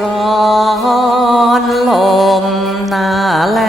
ร้อนลมหนาแร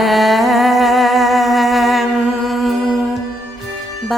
งใบ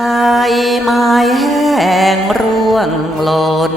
ไม้แห้งร่วงหล่น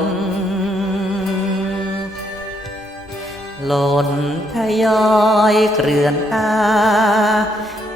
หล่นทยอยเกลื่อนตา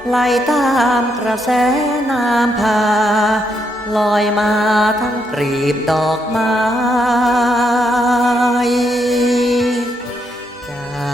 ไหลตามกระแสน้ำพา ลอยมาทั้งกรีบดอกไม้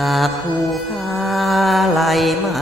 จากภูพาไหลมา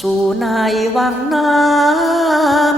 สู่ในวังน้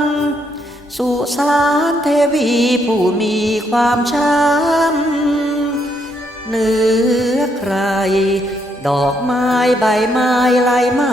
ำสุสานเทวีผู้มีความช้ำเหนือใคร ดอกไม้ใบไม้ไหลมา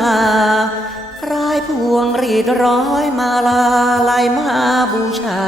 คลายพวงรีดร้อยมาลาไหลมาบูชา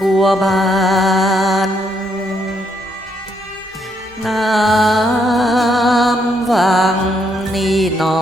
บัวบานน้ำ วังนี่หนอ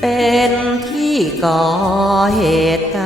เป็นที่ก่อเหตุกา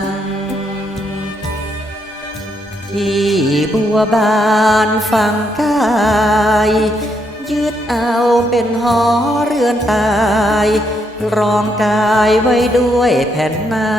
รณ์ที่บัวบานฝังกายยึดเอาเป็นหอเรือนตาย รองกายไว้ด้วยแผ่นน้ำ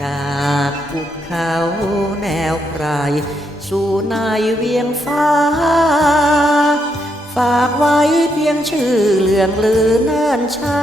จาก ภูเขาแนวไพรสู่ในเวียงฟ้า ฝากไว้เพียงชื่อเลืองลือเนิ่นช้า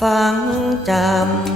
ฟังจ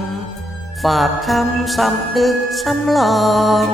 ำ ฝากคำสำดึกสำลอง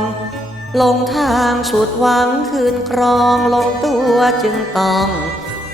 ลงทางสุดหวังคืนครองลงตัวจึงต้อง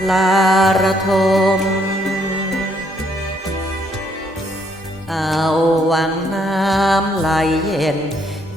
ลาระทม วังน้ำไหลเย็น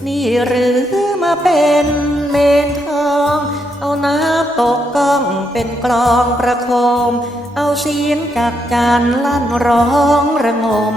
นี่หรือมาเป็นเมนทอง เอาน้ำตกก้องเป็นกลองประโคม เอาเสียงจากจานลั่นร้องระงม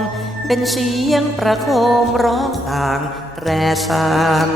เป็นเสียงประโคมร้องต่างแตรสัง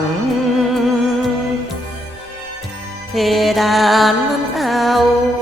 เพดานนั้นเอา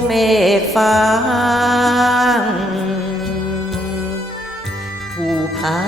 เมฆฟาง ผู้พา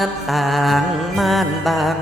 น้ำต่างม่านบาง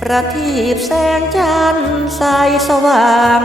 ประทีปแสงจันทร์ใสสว่าง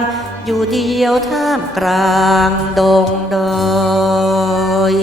อยู่เดียวท่ามกลางดงดอย